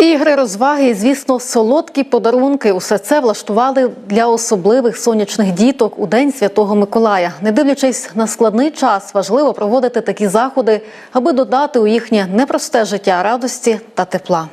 Ігри, розваги і, звісно, солодкі подарунки. Усе це влаштували для особливих сонячних діток у День Святого Миколая. Не дивлячись на складний час, важливо проводити такі заходи, аби додати у їхнє непросте життя радості та тепла.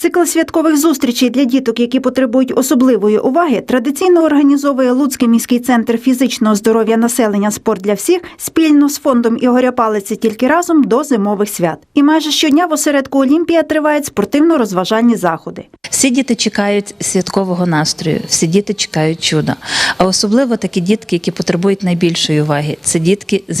Цикл святкових зустрічей для діток, які потребують особливої уваги, традиційно організовує Луцький міський центр фізичного здоров'я населення Спорт для всіх спільно з фондом Ігоря Палиці тільки разом до зимових свят. І майже щодня в осередку Олімпія тривають спортивно-розважальні заходи. Всі діти чекають святкового настрою, всі діти чекають чуда. А особливо такі дітки, які потребують найбільшої уваги, це дітки з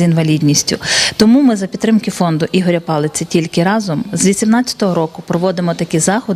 інвалідністю. Тому ми за підтримки фонду Ігоря Палиці тільки разом з 18-го року проводимо такі заходи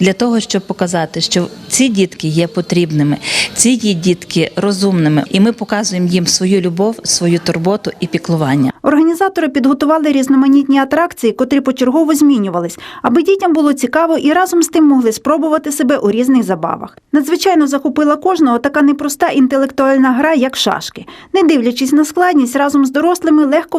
для того, щоб показати, що ці дітки є потрібними, ці є дітки розумними, і ми показуємо їм свою любов, свою турботу і піклування. Організатори підготували різноманітні атракції, котрі почергово змінювались, аби дітям було цікаво і разом з тим могли спробувати себе у різних забавах. Надзвичайно захопила кожного така непроста інтелектуальна гра, як шашки. Не дивлячись на складність, разом з дорослими легко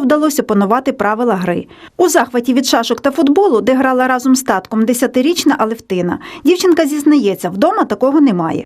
вдалося панувати правила гри. У захваті від шашок та футболу, де грала разом з татком десятирічна Алевтина. Дівчинка зізнається, вдома такого немає.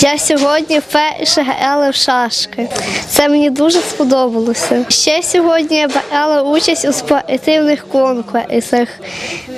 Я сьогодні вперше грала в шашки. Це мені дуже сподобалося. Ще сьогодні я брала участь у спортивних конкурсах.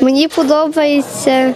Мені подобається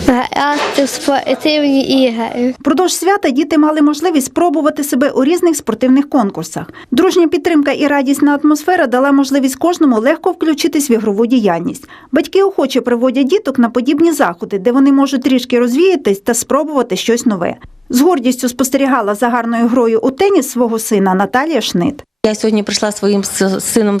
грати в спортивні ігри. Впродовж свята діти мали можливість спробувати себе у різних спортивних конкурсах. Дружня підтримка і радісна атмосфера дала можливість кожному легко включитись в ігрову діяльність. Батьки охоче приводять діток на подібні заходи, де вони можуть трішки розвіятись та спробувати щось нове. З гордістю спостерігала за гарною грою у теніс свого сина Наталія Шнит. Я сьогодні прийшла своїм сином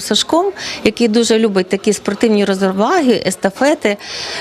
Сашком, який дуже любить такі спортивні розваги, естафети,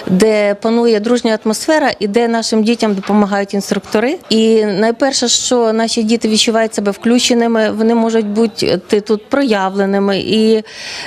де панує дружня атмосфера і де нашим дітям допомагають інструктори. І найперше, що наші діти відчувають себе включеними, вони можуть бути тут проявленими. І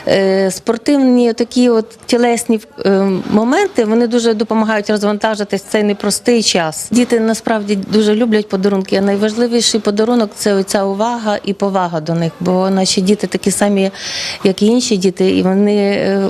е, спортивні такі от тілесні е, моменти вони дуже допомагають розвантажитись в цей непростий час. Діти насправді дуже люблять подарунки. А найважливіший подарунок це оця увага і повага до них. Бо наші діти такі самі, як і інші діти, і вони е,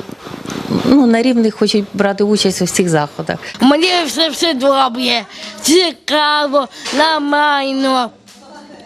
ну, на рівних хочуть брати участь у всіх заходах. Мені все все добре, цікаво, нормально,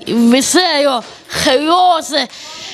весело, хороше.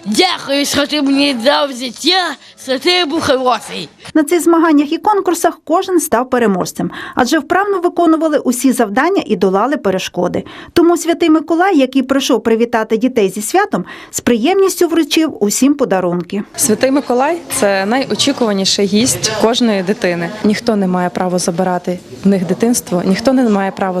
Дякую, що ти мені дав життя, що ти був хороший. На цих змаганнях і конкурсах кожен став переможцем, адже вправно виконували усі завдання і долали перешкоди. Тому святий Миколай, який прийшов привітати дітей зі святом, з приємністю вручив усім подарунки. Святий Миколай це найочікуваніший гість кожної дитини. Ніхто не має права забирати в них дитинство, ніхто не має права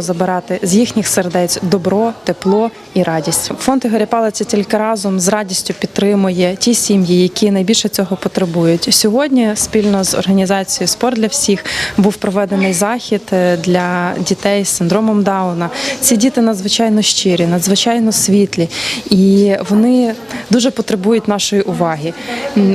забирати з їхніх сердець добро, тепло і радість. Фонд Ігоря Палиця тільки разом з радістю підтримує ті сім'ї, які найбільше цього потребують. Сьогодні спільно з організацією Спорт для всіх був проведений захід е, для дітей з синдромом Дауна. Ці діти надзвичайно щирі, надзвичайно світлі, і вони дуже потребують нашої уваги.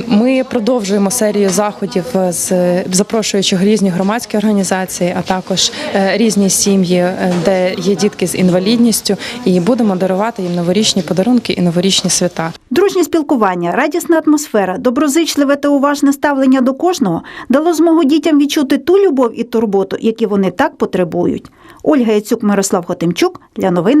Ми продовжуємо серію заходів з запрошуючи різні громадські організації, а також е, різні сім'ї, е, де є дітки з інвалідністю, і будемо дарувати їм новорічні подарунки і новорічні свята. Дружнє спілкування, радісна атмосфера, доброзичливе та уважне ставлення до кожного дало змогу дітям відчути ту любов і турботу, які вони так потребують. Ольга Яцюк, Мирослав Хотимчук для новин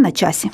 на часі.